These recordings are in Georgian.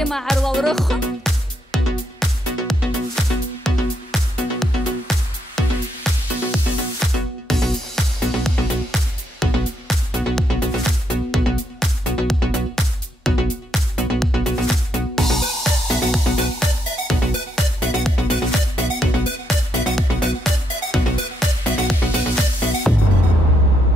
كريمه عروة ورخم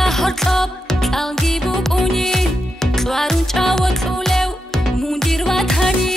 ჰორტოპ კალგი ბუკუნი ყვარუნ ჭავოთულევ მუნდირ ვათანი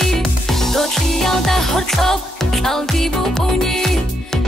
როთიალ და ჰორტოპ კალგი ბუკუნი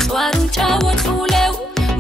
ყვარუნ ჭავოთულევ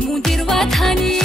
მუნდირ ვათანი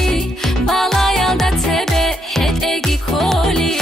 ბალაიალ და ცებე ჰეტეგი ქოლი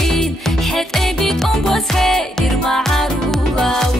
ჰეტები ტომბოსე დირ მაარულავ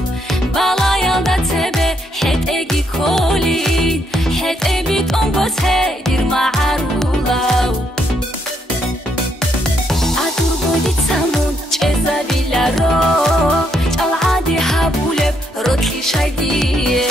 ბალაიალ და ცებე ჰეტეგი ქოლი ჰეტები ტომბოსე აბულებ როთლი შაიდიე.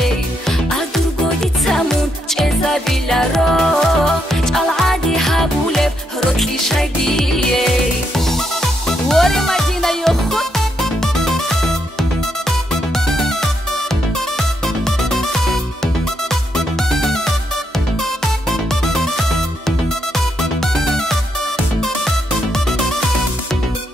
ადურგოდი ცამუნ ჭეზაბილარო ჭალადი ჰაბულებ როთლი შაიდიე.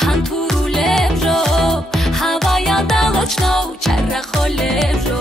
ჰანთურულებჟო ჰავაია დალოჩნო ჩარახოლებჟო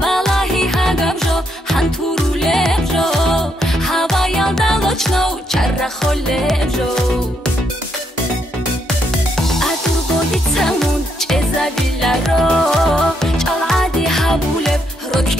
ბალაჰი ჰაგაბჟო ჰანთურულებჟო ჰავაია დალოჩნო ჩარახოლებჟო ატურგოდი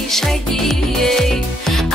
როკი შაიდიე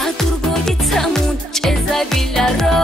ატურგოდი ცამუნ ჭეზავილარო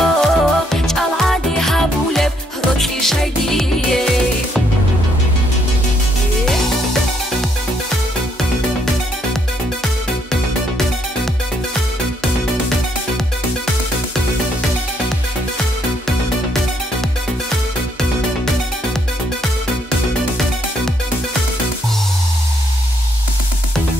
ჭალადი ჰაბულებ როკი შაიდიე დალაბ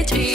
ფეჭი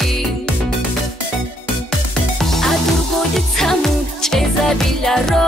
ადურგოდი ცამუნ ჭეზაბილარო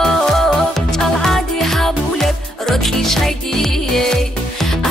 ჭალადი ჰაბულებ როთი შაიდიე.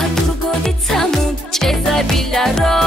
ადურგოდი ცამუნ ჭეზაბილარო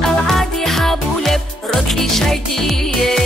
ჭალადი ჰაბულებ როთი შაიდიე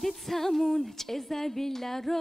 ადრგოდი ცამუნ ჭეზაბილა რო